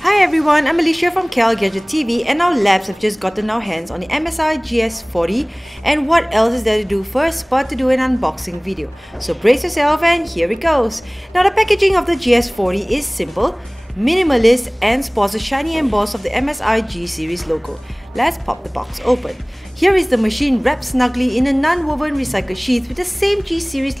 Hi everyone, I'm Alicia from KL Gadget TV and our labs have just gotten our hands on the MSI GS40 and what else is there to do first but to do an unboxing video. So brace yourself and here it goes. Now the packaging of the GS40 is simple, minimalist and sports a shiny emboss of the MSI G series logo. Let's pop the box open. Here is the machine wrapped snugly in a non-woven recycled sheath with the same G series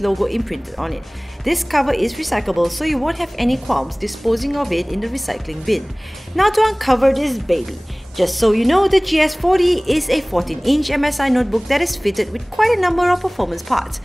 logo imprinted on it. This cover is recyclable so you won't have any qualms disposing of it in the recycling bin. Now to uncover this baby. Just so you know, the GS40 is a 14-inch MSI notebook that is fitted with quite a number of performance parts.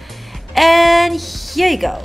And here you go.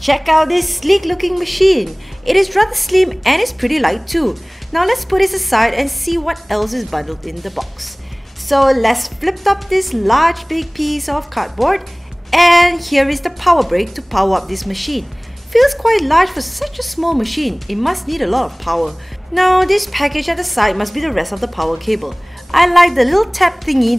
Check out this sleek looking machine. It is rather slim and is pretty light too. Now let's put this aside and see what else is bundled in the box. So let's flip up this large big piece of cardboard and here is the power brick to power up this machine. Feels quite large for such a small machine, it must need a lot of power. Now this package at the side must be the rest of the power cable. I like the little tap thingy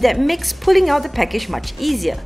that makes pulling out the package much easier.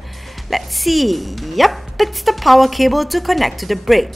Let's see, yep, it's the power cable to connect to the brick.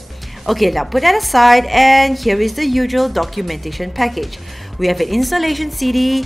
Okay, now put that aside and here is the usual documentation package. We have an installation CD,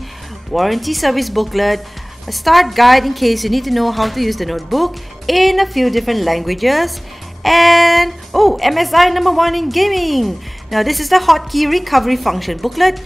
warranty service booklet, a start guide in case you need to know how to use the notebook in a few different languages, and oh, MSI number one in gaming. Now this is the hotkey recovery function booklet.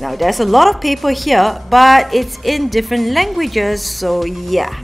Now there's a lot of paper here, but it's in different languages, so yeah.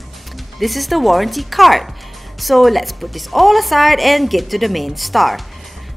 This is the warranty card. So let's put this all aside and get to the main star.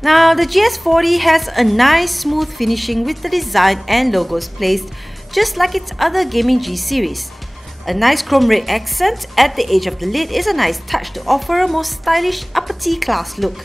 Now the GS40 has a nice smooth finishing with the design and logos placed just like its other gaming G series. A nice chrome red accent at the edge of the lid is a nice touch to offer a more stylish upper T class look.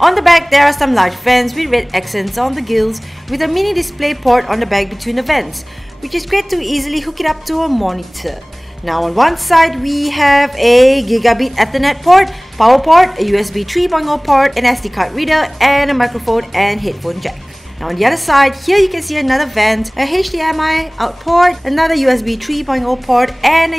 On the back, there are some large vents with red accents on the gills with a mini display port on the back between the vents, which is great to easily hook it up to a monitor. Now on one side, we have a gigabit ethernet port, power port, a USB 3.0 port, an SD card reader, and a microphone and headphone jack. Now on the other side, here you can see another vent, a HDMI out port, another USB 3.0 port, and a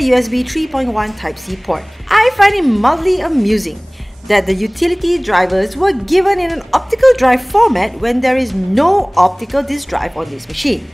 USB 3.1 Type-C port. I find it mildly amusing that the utility drivers were given in an optical drive format when there is no optical disk drive on this machine.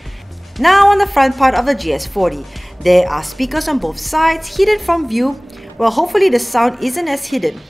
Now on the front part of the GS40, there are speakers on both sides hidden from view, well hopefully the sound isn't as hidden.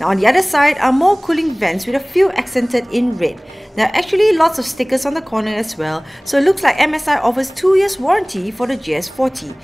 Now on the other side are more cooling vents with a few accented in red. There are actually lots of stickers on the corner as well, so it looks like MSI offers 2 years warranty for the GS40.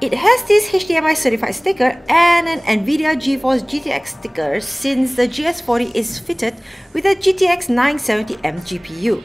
It has this HDMI certified sticker and an Nvidia GeForce GTX sticker since the GS40 is fitted with a GTX 970M GPU.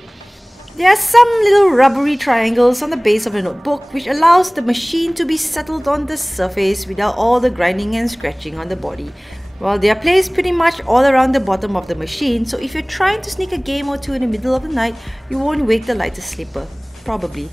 There are some little rubbery triangles on the base of the notebook which allows the machine to be settled on the surface without all the grinding and scratching on the body. Well, they are placed pretty much all around the bottom of the machine, so if you're trying to sneak a game or two in the middle of the night, you won't wake the lighter sleeper. Probably.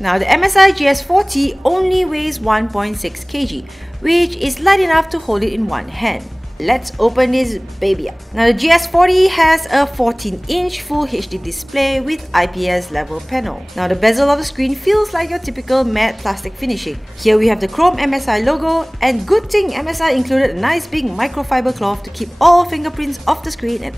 Now, the MSI GS40 only weighs 1.6 kg, which is light enough to hold it in one hand. Let's open this baby up. Now the GS40 has a 14-inch Full HD display with IPS level panel. Now the bezel of the screen feels like your typical matte plastic finishing. Here we have the chrome MSI logo and good thing MSI included a nice big microfiber cloth to keep all fingerprints off the screen and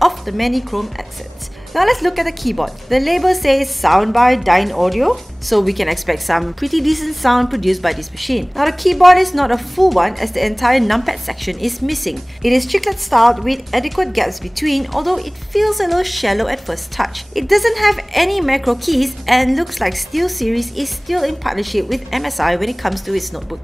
off the many chrome accents. Now let's look at the keyboard. The label says sound by Dynaudio, so we can expect some pretty decent sound produced by this machine. Now the keyboard is not a full one as the entire numpad section is missing. It is chiclet styled with adequate gaps between although it feels a little shallow at first touch. It doesn't have any macro keys and looks like SteelSeries is still in partnership with MSI when it comes to its notebook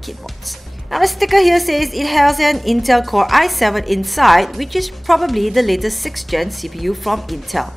keyboards. Now the sticker here says it has an Intel Core i7 inside which is probably the latest 6th gen CPU from Intel.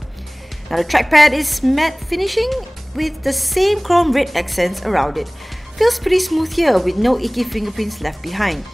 Now the trackpad is matte finishing with the same chrome red accents around it. Feels pretty smooth here with no icky fingerprints left behind.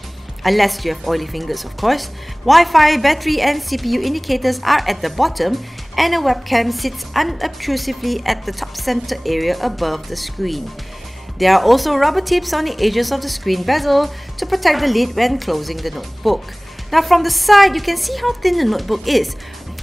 Unless you have oily fingers of course. Wi-Fi, battery and CPU indicators are at the bottom and a webcam sits unobtrusively at the top center area above the screen. There are also rubber tips on the edges of the screen bezel to protect the lid when closing the notebook. Now from the side, you can see how thin the notebook is,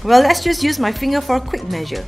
well, let's just use my finger for a quick measure.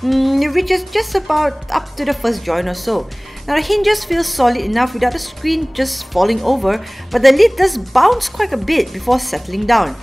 Mm, it reaches just about up to the first joint or so. Now the hinges feel solid enough without the screen just falling over, but the lid does bounce quite a bit before settling down.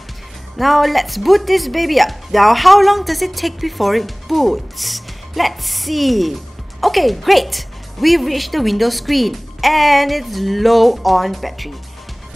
Now let's boot this baby up. Now how long does it take before it boots? Let's see. Okay, great. We've reached the Windows screen and it's low on battery.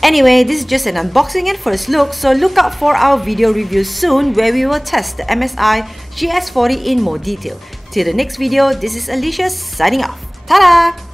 Anyway, this is just an unboxing and first look, so look out for our video review soon where we will test the MSI GS40 in more detail. Till the next video, this is Alicia signing off. Ta-da!